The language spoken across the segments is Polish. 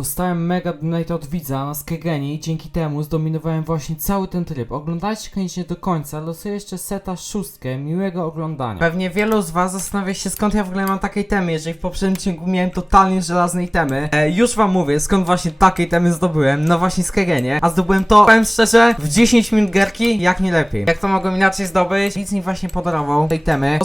Dostałem mega donate od widza na Skegenie i dzięki temu zdominowałem właśnie cały ten tryb. Oglądajcie koniecznie do końca, losuję jeszcze seta szóstkę, miłego oglądania. Pewnie wielu z was zastanawia się skąd ja w ogóle mam takiej temy, jeżeli w poprzednim odcinku miałem totalnie żelaznej temy. E, już wam mówię skąd właśnie takiej temy zdobyłem, no właśnie Skegenie. A zdobyłem to, powiem szczerze, w 10 minut gierki, jak nie lepiej. Jak to mogłem inaczej zdobyć? Nic mi właśnie podarował tej temy. To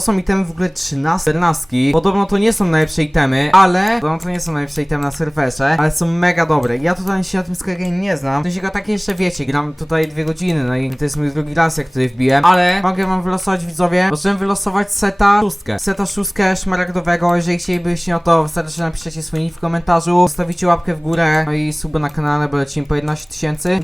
są itemy w ogóle 13, 14. Podobno to nie są najlepsze itemy, ale... Podobno to nie są najlepsze itemy na serwerze, ale są mega dobre. Ja tutaj się na tym Skegenie nie znam. To się go takie jeszcze wiecie, gram tutaj dwie godziny, no i to jest mój drugi raz jak tutaj wbiłem. Ale mogę wam wylosować widzowie, możemy wylosować seta szóstkę. Seta szóstkę szmaragdowego, jeżeli chcielibyście o to, wystarczy, napiszecie swój nick w komentarzu, zostawicie łapkę w górę, no i suba na kanale, bo lecimy po 11 tysięcy.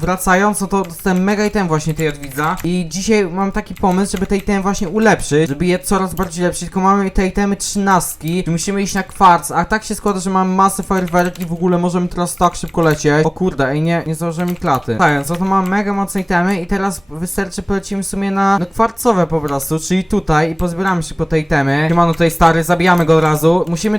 Wracając, no to dostałem mega item właśnie tej od widza i dzisiaj mam taki pomysł, żeby te itemy właśnie ulepszyć, żeby je coraz bardziej lepszyć, tylko mamy te itemy trzynastki, i musimy iść na kwarc, a tak się składa, że mam masę fajerwerki, w ogóle możemy teraz tak szybko lecieć. O kurde, ej nie, nie założyłem mi klaty. Tak, no to mam mega mocne itemy i teraz wystarczy polecimy w sumie na, na kwarcowe po prostu, czyli tutaj i pozbieramy szybko te itemy. Siemano tutaj stary, zabijamy go od razu. Musimy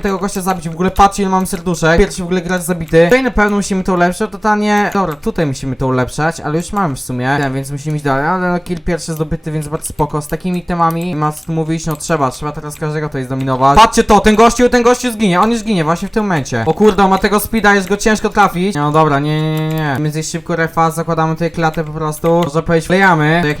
tego gościa zabić, w ogóle patrzcie ile mam serduszek. Pierwszy w ogóle gracz zabity. Tutaj na pewno musimy to ulepszać, totalnie... Dobra, tutaj musimy to ulepszać, ale już mamy w sumie, Wiem, więc musimy iść dalej, ale no kill pierwszy zdobyty, więc bardzo spoko. Z takimi temami ma tu mówić, no trzeba, trzeba teraz każdego tutaj zdominować. Patrzcie to, ten gościu, ten gościu zginie, on już zginie właśnie w tym momencie. O kurde, ma tego speeda, jest go ciężko trafić. No dobra, nie, nie, nie. Więc szybko refa, zakładamy tutaj klatę po prostu. Można powiedzieć, wlejamy, to jak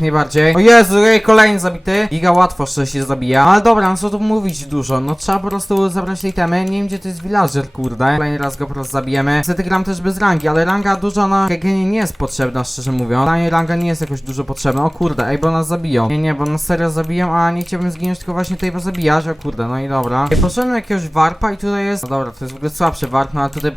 najbardziej. O Jezu, ej, kolejny zabity. Giga łatwo się zabija. Ale dobra, no co tu mówić dużo, no trzeba po prostu zabrać tej temy. Nie wiem gdzie to jest villager, kurde. Kolejny raz go po prostu zabijemy. Niestety gram też bez rangi, ale ranga dużo na Kegenie nie jest potrzebna, szczerze mówiąc. Dla ranga nie jest jakoś dużo potrzebna. O kurde, ej, bo nas zabiją. Nie, nie, bo nas serio zabiją, a nie chciałbym zginąć, tylko właśnie tutaj zabijać. O kurde, no i dobra. Ej, poszedłem jakiegoś warpa i tutaj jest... No dobra, to jest w ogóle słabszy warp, no ale tutaj po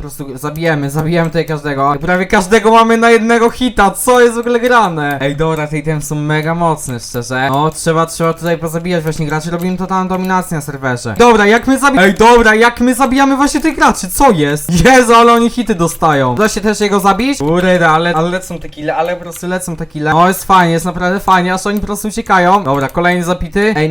prostu zabijemy, zabijemy tutaj każdego. Prawie każdego mamy na jednego hita, co jest w ogóle grane? Ej, dobra, te itemy są mega mocne, szczerze. No, trzeba, trzeba tutaj pozabijać właśnie graczy, robimy totalną dominację na serwerze. Dobra, jak my zabijamy... Ej, dobra, jak my zabijamy właśnie tych graczy, co jest? Jezu, ale oni hity dostają. Da się też jego zabić? Kurde, ale, ale lecą te kile, ale po prostu lecą te kile. No, jest fajnie, jest naprawdę fajnie, aż oni po prostu uciekają. Dobra, kolejny zapity. Ej,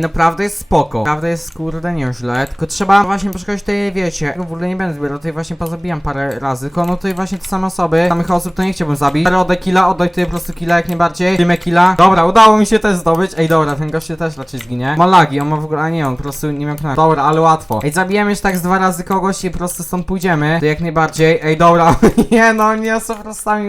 naprawdę jest spoko. Naprawdę jest, kurde, nieźle. Tylko trzeba właśnie poszukać tej, wiecie, w ogóle nie będę zbierał, tutaj właśnie pozabijam parę razy. Tylko no tutaj właśnie te same osoby, samych osób to nie chciałbym zabić. Ale oddaj killa, oddaj tutaj po prostu killa jak najbardziej. Dymę killa. Dobra, udało mi się też zdobyć. Ej, dobra, ten gościu też raczej zginie. Ma lagi, on ma w ogóle, a nie, on po prostu nie miał knaki. Dobra, ale łatwo. Ej, zabijemy już tak z dwa razy kogoś i po prostu stąd pójdziemy. To jak najbardziej. Ej, dobra. nie no, nie, są po prostu sami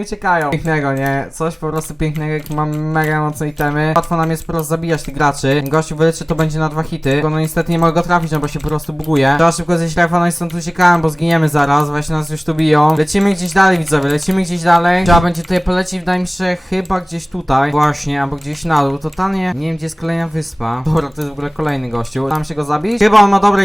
uciekają. Pięknego, nie? Coś po prostu pięknego, jak mam mega mocne itemy. Łatwo nam jest po prostu zabijać tych graczy. Gościu wyleczy to będzie na dwa hity. Tylko no niestety nie mogę go trafić, no bo się po prostu buguje. Trzeba szybko zejść refa, no i stąd uciekałem, bo zginiemy zaraz. Właśnie nas już tu biją. Lecimy gdzieś dalej, widzowie, lecimy gdzieś dalej. Trzeba będzie tutaj polecieć, wydaje mi się, chyba gdzieś tutaj. Właśnie, albo gdzieś na dół. Totalnie nie wiem, gdzie jest kolejna wyspa. Dobra, to jest w ogóle kolejny gościu. Tam się go zabić? Chyba on ma dobre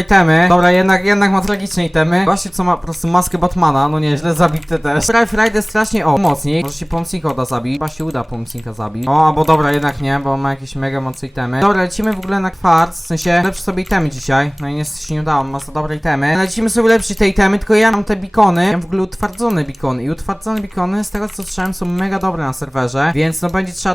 itemy. Dobra, jednak, jednak ma tragiczne itemy. Gościu, co ma po prostu maskę Batmana. No nie, źle zabity też. Drive strasznie, o, mocniej. Może się pomocnika uda zabić. Chyba się uda pomocnika zabić. O, albo dobra, jednak nie, bo ma jakieś mega mocne itemy. Dobra, lecimy w ogóle na kwarc. W sensie, lepszy sobie itemy dzisiaj. No i niestety się nie udało, ma to dobre itemy. Lecimy sobie lepszyć te itemy, tylko ja mam te bikony. Ja w ogóle utwardzone bikony. I utwardzone bikony, z tego co słyszałem, są mega dobre na serwerze. Więc no będzie trzeba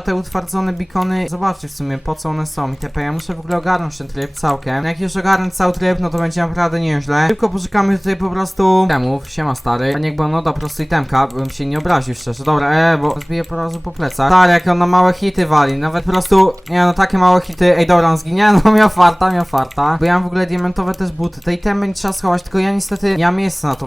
te utwardzone bikony zobaczyć w sumie po co one są. I TP, ja muszę w ogóle ogarnąć ten tryb całkiem. Jak już ogarnę cały tryb, no to będzie naprawdę nieźle. Szybko poszukamy tutaj po prostu temów. Siema stary. A niech bo no da prostu itemka, bym się nie obraził szczerze. Dobra, e, bo zbiję po razu po plecach. Stary, jak on na małe hity wali. Nawet po prostu, nie no, takie małe hity. Ej, dobra, on zginie. No miał farta, miał farta. Bo ja mam w ogóle diamentowe też buty. Te itemy nie trzeba schować, tylko ja niestety nie mam miejsca na to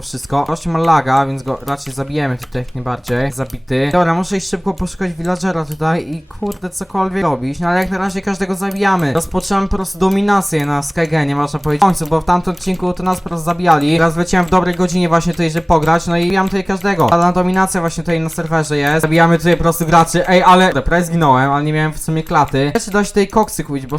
wszystko. Gość ma laga, więc go raczej zabijemy tutaj jak najbardziej. Zabity. Dobra, muszę iść szybko poszukać villagera tutaj i kurde, cokolwiek robić. No ale jak na razie każdego zabijamy. Rozpoczynamy po prostu dominację na Skygenie, można powiedzieć. W końcu, bo w tamtym odcinku to nas po prostu zabijali. Teraz wleciałem w dobrej godzinie właśnie tutaj, żeby pograć. No i bijam tutaj każdego. Ta dominacja właśnie tutaj na serwerze jest. Zabijamy tutaj po prostu graczy. Ej, ale... Dobra, zginąłem, ale nie miałem w sumie klaty. Jeszcze da się tutaj koksy kupić, bo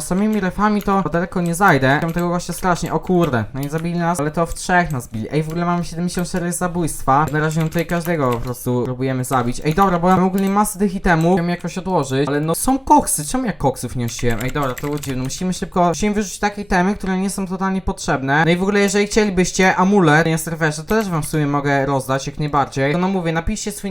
samymi refami to daleko nie zajdę. Chciałem tego gościa strasznie. O kurde. No i zabili nas, ale to w trzech nas bili. Ej, w ogóle mamy 74 zabójstwa. Na razie tutaj każdego po prostu próbujemy zabić. Ej, dobra, bo ja mam ogólnie masę tych itemów. Chciałem jakoś odłożyć, ale no są koksy. Czemu ja koksów nie nosiłem? Ej, dobra, to było dziwne. Musimy szybko, musimy wyrzucić takie itemy, które nie są totalnie potrzebne. No i w ogóle, jeżeli chcielibyście amulet na serwerze, to też wam w sumie mogę rozdać, jak najbardziej. To no mówię, napiszcie swój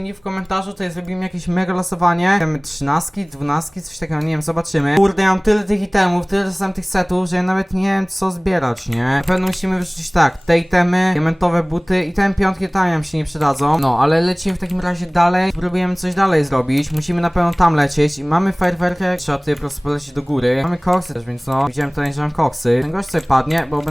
nick w komentarzu, to jest zrobimy jakieś mega losowanie. Mamy 13, 12, coś takiego, nie wiem, zobaczymy. Kurde, ja mam tyle tych itemów, tyle sam tych setów, że ja nawet nie wiem co zbierać, nie? Na pewno musimy wyrzucić tak, te itemy, diamentowe buty i ten piątki tanie nam się nie przydadzą. No, ale lecimy w takim razie dalej, spróbujemy coś dalej zrobić. Musimy na pewno tam lecieć. Mamy fajerwerkę, trzeba tutaj po prostu polecieć do góry. Mamy koksy też, więc no, widziałem tutaj, że mam koksy. Ten gość sobie padnie, byłoby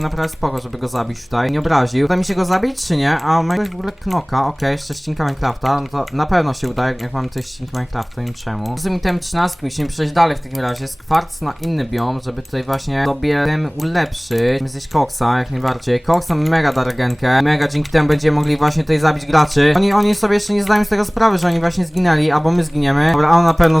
naprawdę spoko, żeby go zabić tutaj. Nie obraził. Uda mi się go zabić, czy nie? A ma jakiegoś w ogóle knoka, okej, jeszcze ścinka Minecrafta, no to na pewno się uda, jak, jak mamy tutaj ścinki Minecrafta, nie wiem czemu. Z tym item 13 musimy przejść dalej w takim razie. Jest kwarc na inny biom, żeby tutaj właśnie sobie ten ulepszyć. Zjeść koksa, jak najbardziej. Koks mega da regenkę. Mega dzięki temu będziemy mogli właśnie tutaj zabić graczy. Oni, oni sobie jeszcze nie zdają z tego sprawy, że oni właśnie zginęli, albo my zginiemy. Dobra, a on na pewno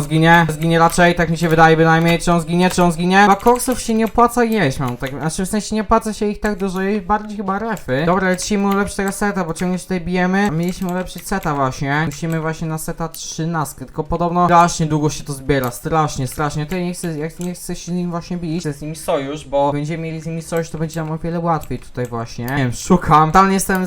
zginie. Zginie raczej, tak mi się wydaje bynajmniej. Czy on zginie, czy on zginie? Chyba koksów się nie opłaca jeść, mam tak. Znaczy w sensie nie opłaca się ich tak dużo jeść, bardziej chyba refy. Dobra, lecimy ulepszyć tego seta, bo ciągle tutaj bijemy. A mieliśmy ulepszyć seta właśnie. Musimy właśnie na seta 13, tylko podobno strasznie długo się to zbiera, strasznie, strasznie. Tutaj nie chcę, jak nie chcę się z nim właśnie bić, chcę z nimi sojusz, bo będziemy mieli z nimi sojusz, to będzie nam o wiele łatwiej tutaj właśnie. Nie wiem, szukam. Totalnie jestem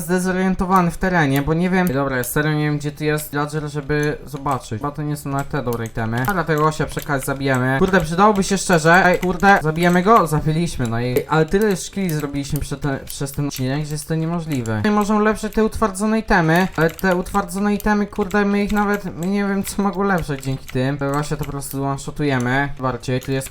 zdezorientowany w terenie, bo nie wiem. Dobra, serio nie wiem gdzie tu jest villager, żeby zobaczyć. Chyba to nie są nawet te dobre itemy. Ale tego gościa przekaz zabijemy. Kurde, przydałoby się szczerze. Ej, kurde, zabijemy go? Zabiliśmy, no i... Ale tyle szkili zrobiliśmy ten, przez ten odcinek, że jest to niemożliwe. Nie możemy lepsze te utwardzone itemy, ale te utwardzone itemy, kurde, my ich nawet, nie wiem co mogło lepsze dzięki tym. To właśnie to po prostu one-shotujemy. Bardziej, tu jest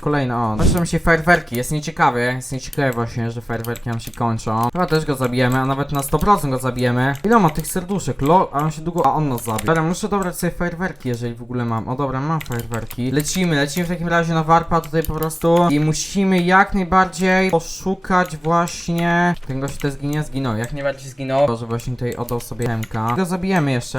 kolejna, o. Kończą się fajerwerki, jest nieciekawe, jest nieciekawe właśnie, że fajerwerki nam się kończą. Chyba też go zabijemy, a nawet na 100% go zabijemy. Ile ma tych serduszek? Lo, a on się długo, a on nas zabił. Dobra, muszę dobrać sobie fajerwerki, jeżeli w ogóle mam. O dobra, mam fajerwerki. Lecimy, lecimy w takim razie na warpa tutaj po prostu i musimy jak najbardziej poszukać właśnie... Ten gość też zginie, zginął. Jak najbardziej zginął, to że właśnie tutaj oddał sobie temka. Go zabijemy jeszcze,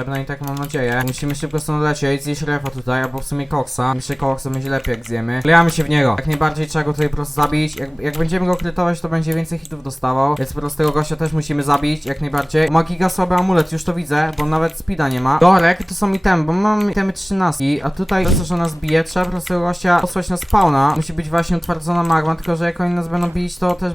przynajmniej tak mam nadzieję. Musimy szybko stąd lecieć, zjeść refa tutaj, albo w sumie koksa. Myślę, koksa będzie lepiej jak zjemy. Wlejamy się w niego. Jak najbardziej trzeba go tutaj po prostu zabić. Jak, jak będziemy go krytować, to będzie więcej hitów dostawał. Więc po prostu tego gościa też musimy zabić, jak najbardziej. Ma giga słaby amulet, już to widzę, bo nawet speeda nie ma. Dorek, to są itemy, bo mam itemy 13, a tutaj to, że nas bije, trzeba po prostu gościa posłać na spawna. Musi być właśnie utwardzona magma, tylko że jak oni nas będą bić, to też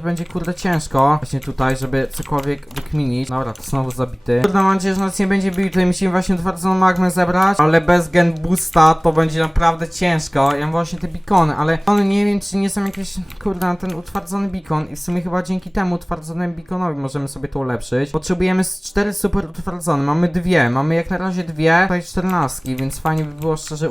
będzie kurde ciężko. Właśnie tutaj, żeby cokolwiek wykminić. Dobra, to znowu zabity. Kurde, mam nadzieję, że nas nie będzie bił. Tutaj musimy właśnie utwardzoną magmę zebrać, ale bez gen boosta to będzie naprawdę ciężko. Ja mam właśnie te bikony, ale one nie wiem, czy nie są jakieś, kurde, ten utwardzony bikon i w sumie chyba dzięki temu utwardzonemu bikonowi możemy sobie to ulepszyć. Potrzebujemy z cztery super utwardzone, mamy dwie, mamy jak na razie dwie, tutaj czternastki, więc fajnie by było szczerze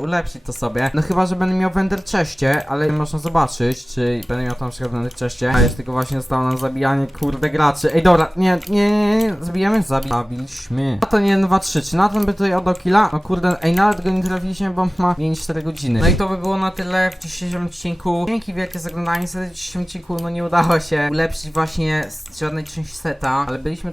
ulepszyć to sobie. No chyba, że będę miał w Ender Chestie, ale można zobaczyć, czy będę miał tam przykład w Ender Chestie. A jest tylko właśnie zostało nam zabijanie, kurde, graczy. Ej, dobra, nie, nie, nie, nie, zabijamy? Zabi zabiliśmy. A to nie 2, 3, czy na tym by tutaj oddał killa? No kurde, ej, nawet go nie trafiliśmy, bo ma mniej niż 4 godziny. No i to by było na tyle w dzisiejszym odcinku. Dzięki wielkie za oglądanie. W dzisiejszym odcinku, no nie udało się ulepszyć właśnie z żadnej części seta, ale byliśmy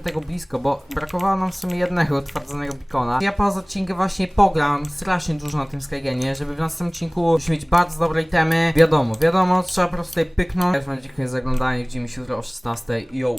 tego blisko, bo brakowało nam w sumie jednego utwardzonego bikona. Ja poza odcinkiem właśnie pogram strasznie dużo na tym Skygenie, żeby w następnym odcinku już mieć bardzo dobre itemy. Wiadomo, wiadomo, trzeba po prostu tutaj pyknąć. Ja wam dziękuję za oglądanie, widzimy się jutro o 16. Yo!